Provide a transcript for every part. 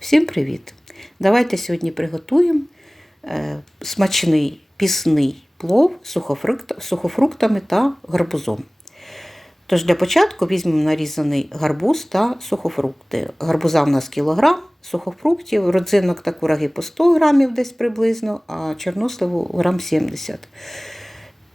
Всім привіт! Давайте сьогодні приготуємо е, смачний пісний плов з сухофрукт- сухофруктами та гарбузом. Тож для початку візьмемо нарізаний гарбуз та сухофрукти. Гарбуза в нас кілограм, сухофруктів, родзинок та кураги по 100 грамів десь приблизно, а чорносливу грам 70.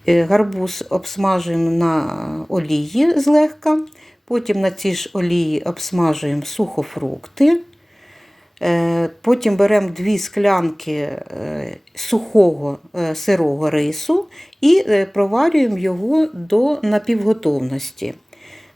Е, Гарбуз обсмажуємо на олії злегка, потім на цій ж олії обсмажуємо сухофрукти. Е, Потім беремо дві склянки е, сухого е, сирого рису і проварюємо його до напівготовності.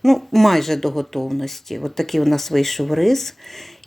Ну, майже до готовності. От такий у нас вийшов рис.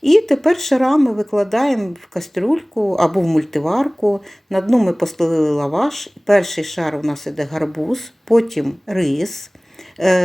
І тепер шарами викладаємо в кастрюльку або в мультиварку. На дно ми постелили лаваш. Перший шар у нас іде гарбуз, потім рис.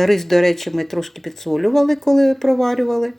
Рис, до речі, ми трошки підсолювали, коли проварювали.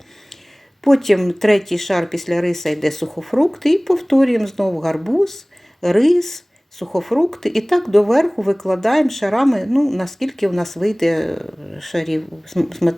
Потім третій шар після риса йде сухофрукти і повторюємо знову гарбуз, рис, сухофрукти. І так доверху викладаємо шарами, ну, наскільки в нас вийде е, шарів,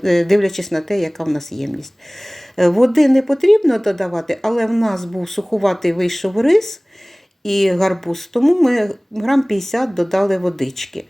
е, дивлячись на те, яка в нас ємність. Е, Води не потрібно додавати, але в нас був суховатий вийшов рис і гарбуз, тому ми грам 50 додали водички.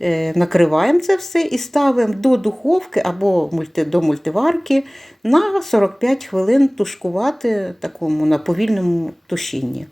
Е, Накриваємо це все і ставимо до духовки або до мультиварки на 45 хвилин тушкувати такому на повільному тушінні.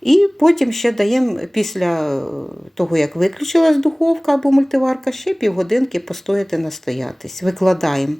І потім ще даємо після того, як виключилась духовка або мультиварка, ще півгодинки постояти настоятись. Викладаємо,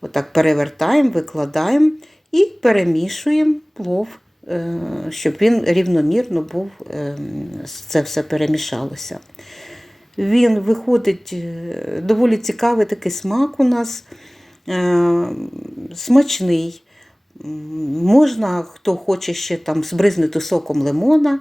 отак перевертаємо, викладаємо і перемішуємо плов, е, щоб він рівномірно був, е, це все перемішалося. Він виходить е, доволі цікавий такий смак у нас, е, смачний. Можна, хто хоче ще там збризнути соком лимона.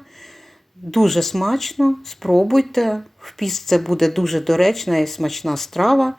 Дуже смачно, спробуйте. В піст це буде дуже доречна і смачна страва.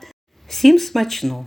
Всім смачного!